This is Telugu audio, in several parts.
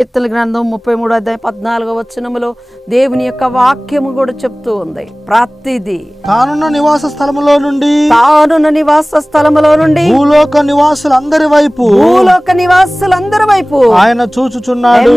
కీర్తన గ్రంథం ముప్పై మూడు అధ్యాయం పద్నాలుగో వచనములో దేవుని యొక్క వాక్యము కూడా చెప్తూ ఉంది. ప్రతిదీ తానున్న నివాస స్థలములో నుండి తానున్న నివాస స్థలములో నుండి భూలోక నివాసులందరి వైపు భూలోక నివాసులందరి వైపు ఆయన చూచుచున్నాడు.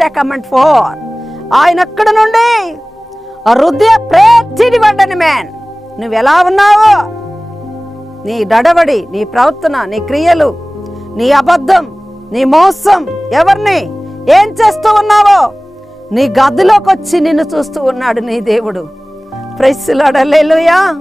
The command for. ఆయన అక్కడ నుండి హృదయ ప్రతిని పడ్డని మ్యాన్ నువ్వు ఎలా ఉన్నావో? నీ డడబడి నీ ప్రవర్తన నీ క్రియలు నీ అబద్ధం నీ మోసం ఎవరిని? ఏం చేస్తూ ఉన్నావో? నీ గదిలోకి వచ్చి నిన్ను చూస్తూ ఉన్నాడు నీ దేవుడు. ప్రైస్లాడలేలుయా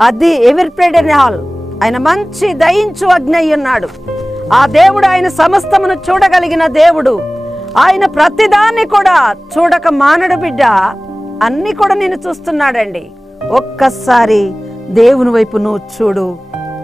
అది ఎవరి హాల్ ఆయన మంచి దయించు అగ్ని ఉన్నాడు. ఆ దేవుడు ఆయన సమస్తమును చూడగలిగిన దేవుడు. ఆయన ప్రతిదాన్ని కూడా చూడక మానడు బిడ్డ. అన్ని కూడా నేను చూస్తున్నాడండి. ఒక్కసారి దేవుని వైపు నువ్వు చూడు.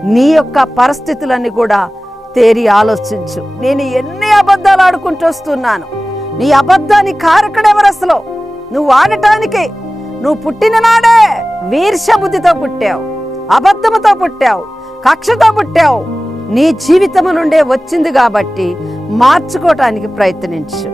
నీ యొక్క పరిస్థితులన్నీ కూడా తేరి ఆలోచించు. నేను ఎన్ని అబద్ధాలు ఆడుకుంటూ వస్తున్నాను? నీ అబద్ధాన్ని కారకుడెవరు అసలు? నువ్వు ఆడటానికి నువ్వు పుట్టిన నాడే వీర్షబుద్ధితో పుట్టావు అబద్ధముతో పుట్టావు కక్షతో పుట్టావు. నీ జీవితము నుండే వచ్చింది కాబట్టి మార్చుకోవటానికి ప్రయత్నించు.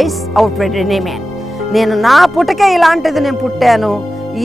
ఎస్ అవుట్ మ్యాన్ నేను నా పుటకే ఇలాంటిది నేను పుట్టాను.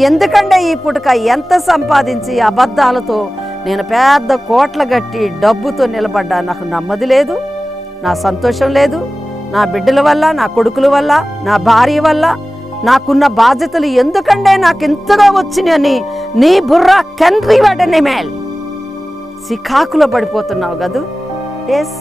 ఎందుకంటే ఈ పుటక ఎంత సంపాదించి అబద్ధాలతో నేను పెద్ద కోట్ల గట్టి డబ్బుతో నిలబడ్డా. నాకు నమ్మది లేదు నా సంతోషం లేదు. నా బిడ్డల వల్ల నా కొడుకుల వల్ల నా భార్య వల్ల నాకున్న బాధ్యతలు ఎందుకంటే నాకు ఇంతగా వచ్చినాయని నీ బుర్ర కండ్రి వాడని మేల్. చికాకులో పడిపోతున్నావు కదూ? ఎస్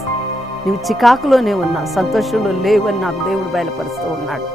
నువ్వు చికాకులోనే ఉన్నావు సంతోషంలో లేవని నాకు దేవుడు బయలుపరుస్తూ ఉన్నాడు.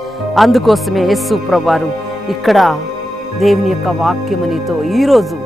అందుకోసమే యేసు ప్రభువారు ఇక్కడ దేవుని యొక్క వాక్యము నీతో ఈరోజు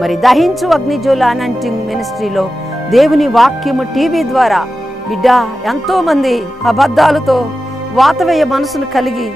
మరి దహించు అగ్నిజోల అనంటింగ్ మినిస్ట్రీలో దేవుని వాక్యము టీవీ ద్వారా బిడ్డ ఎంతోమంది అబద్ధాలతో వాతవేయ మనసును కలిగి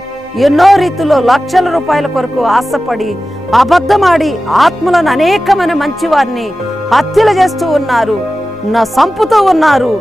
ఎన్నో రీతిలో లక్షల రూపాయల కొరకు ఆశపడి అబద్ధమాడి ఆత్మలను అనేకమైన మంచి వారిని హత్యలు చేస్తూ ఉన్నారు నా సంపుతూ ఉన్నారు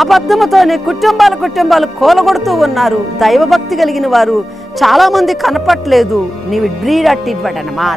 అబద్ధముతోనే కుటుంబాల కుటుంబాలు కూలగొడుతూ ఉన్నారు. దైవభక్తి కలిగిన వారు చాలా మంది కనపట్లేదు. నీవి బ్రీడ్ అట్టివ్వడనమా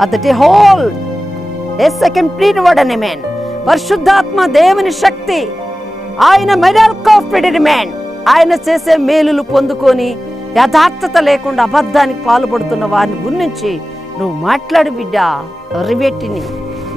అతటి హోల్ ఎస్ సెకండ్ ప్రీడ్ వర్డ్ మెన్ పరిశుద్ధాత్మ దేవుని శక్తి. ఆయన మెడల్ కాఫిడెడ్ మ్యాన్ ఆయన చేసే మేలులు పొందుకొని యథార్థత లేకుండా అబద్ధానికి పాల్పడుతున్న వారిని గురించి నువ్వు మాట్లాడు బిడ్డ. రివెట్టిని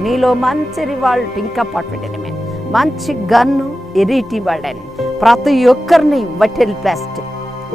నీలో మంచి రివాల్ట్ ఇంకా పట్టుబెట్టిన మ్యాన్ మంచి గన్ను ఎరిటి వాడని. ప్రతి ఒక్కరిని వటెల్ ప్లాస్ట్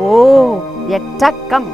ఓ ఎట్టక్కం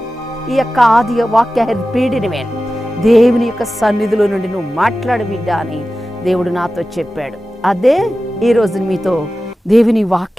ఈ యొక్క ఆది వాక్య పీడిన మ్యాన్ దేవుని యొక్క సన్నిధిలో నుండి నువ్వు మాట్లాడు బిడ్డ అని దేవుడు నాతో చెప్పాడు. అదే ఈరోజు మీతో దేవుని వాక్యం